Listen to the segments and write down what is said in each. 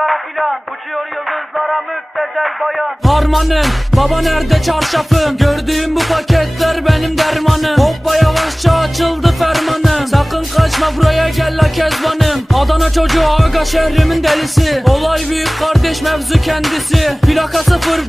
sigara filan Uçuyor yıldızlara müptezel bayan. Harmanım baba nerede çarşafım? Gördüğüm bu paketler benim dermanım. Hoppa yavaşça açıldı fermanım. Sakın kaçma buraya gel la kezbanım. Adana çocuğu aga şehrimin delisi. Olay büyük kardeş mevzu kendisi. Plaka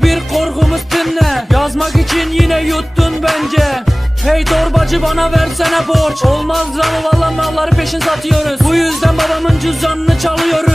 01 korkumuz dinle. Yazmak için yine yuttun bence. Hey torbacı bana versene borç. Olmaz lan valla malları peşin satıyoruz. Bu yüzden babamın cüzdanını çalıyoruz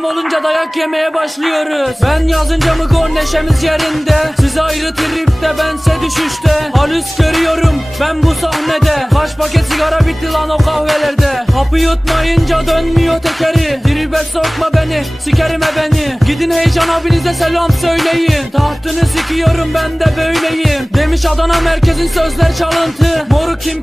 Akşam olunca dayak yemeye başlıyoruz. Ben yazınca mı gol neşemiz yerinde. Siz ayrı tripte bense düşüşte. Halüs görüyorum ben bu sahnede. Kaç paket sigara bitti lan o kahvelerde. Hapı yutmayınca dönmüyor tekeri. Tribe sokma beni sikerim e beni. Gidin heyecan abinize selam söyleyin. Tahtını sikiyorum ben de böyleyim. Demiş Adana merkezin sözler çalıntı. Moru kim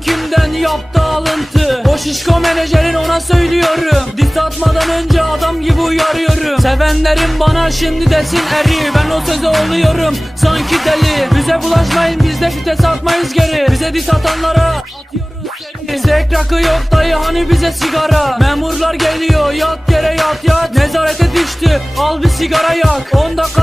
kimden yaptı alıntı O şişko menajerin ona söylüyorum. Dis atmadan önce adam gibi uyarıyorum. Sevenlerim bana şimdi desin eri. Ben o söze oluyorum. Sanki deli. Bize bulaşmayın biz de vites atmayız geri. Bize dis atanlara atıyoruz seri Zek rakı yok dayı hani bize sigara? Memurlar geliyor yat yere yat yat. Nezarete düştü al bir sigara yak. 10 dakika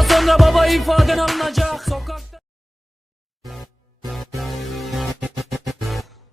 sonra baba ifaden alınacak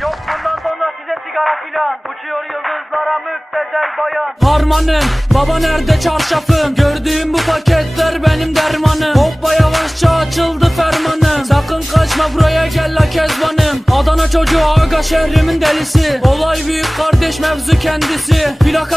Yok bundan sonra size sigara filan. Uçuyor yıldızlara müptezel bayan. Harmanım baba nerede çarşafım? Gördüğüm bu paketler benim dermanım. Hoppa yavaşça açıldı fermanım. Sakın kaçma buraya gel la kezbanım. Adana çocuğu aga şehrimin delisi. Olay büyük kardeş mevzu kendisi. Plaka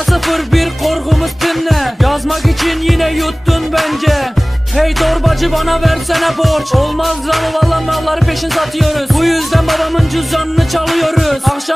01 korkumuz dinle. Yazmak için yine yuttun bence. Hey torbacı bana versene borç. Olmaz lan valla malları peşin satıyoruz. Bu yüzden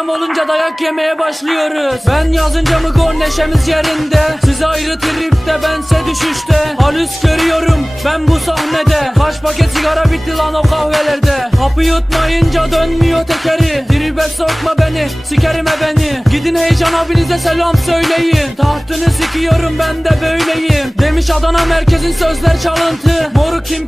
Akşam olunca dayak yemeye başlıyoruz. Ben yazınca mı gol neşemiz yerinde. Siz ayrı tripte bense düşüşte. Halüs görüyorum ben bu sahnede. Kaç paket sigara bitti lan o kahvelerde. Hapı yutmayınca dönmüyor tekeri. Tribe sokma beni sikerim e beni Gidin heyecan abinize selam söyleyin. Tahtını sikiyorum ben de böyleyim. Demiş Adana merkezin sözler çalıntı. Moru kim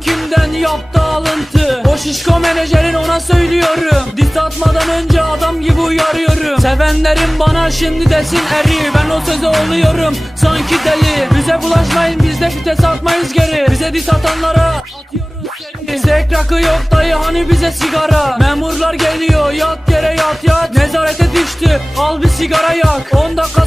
kimden yaptı alıntı. O şişko menajerin ona söylüyorum. Dis atmadan önce adam gibi uyarıyorum Sevenlerim bana şimdi desin eri. Ben o söze oluyorum. Sanki deli. Bize bulaşmayın biz de vites atmayız geri. Bize dis atanlara atıyoruz seri Zek rakı yok dayı hani bize sigara? Memurlar geliyor yat yere yat yat. Nezarete düştü al bir sigara yak. 10 dakika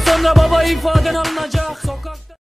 sonra baba ifaden alınacak Sokakta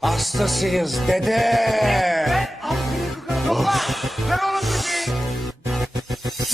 Hastasıyız dede.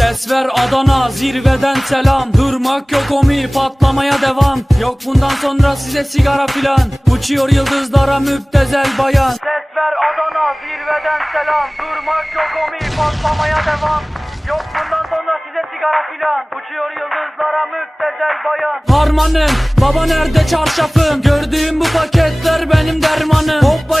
Ses ver Adana zirveden selam. Durmak yok omi patlamaya devam. Yok bundan sonra size sigara filan. Uçuyor yıldızlara müptezel bayan. Ses ver Adana zirveden selam. Durmak yok omi patlamaya devam. Yok bundan sonra size sigara filan. Uçuyor yıldızlara müptezel bayan. Harmanım baba nerede çarşafım? Gördüğüm bu paketler benim dermanım. Hoppa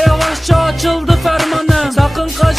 yavaşça açıldı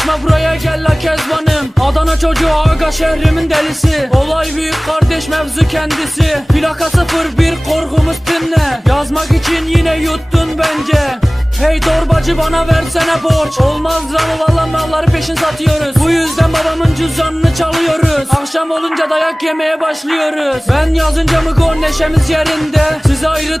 kaçma buraya gel la kezbanım. Adana çocuğu aga şehrimin delisi. Olay büyük kardeş mevzu kendisi. Plaka 01 korkumuz dinle. Yazmak için yine yuttun bence. Hey torbacı bana versene borç. Olmaz lan valla malları peşin satıyoruz. Bu yüzden babamın cüzdanını çalıyoruz. Akşam olunca dayak yemeye başlıyoruz. Ben yazınca mı gol neşemiz yerinde? Siz ayrı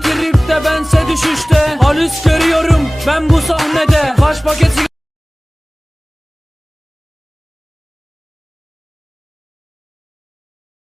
tripte bense düşüşte. Halüs görüyorum ben bu sahnede. Kaç paket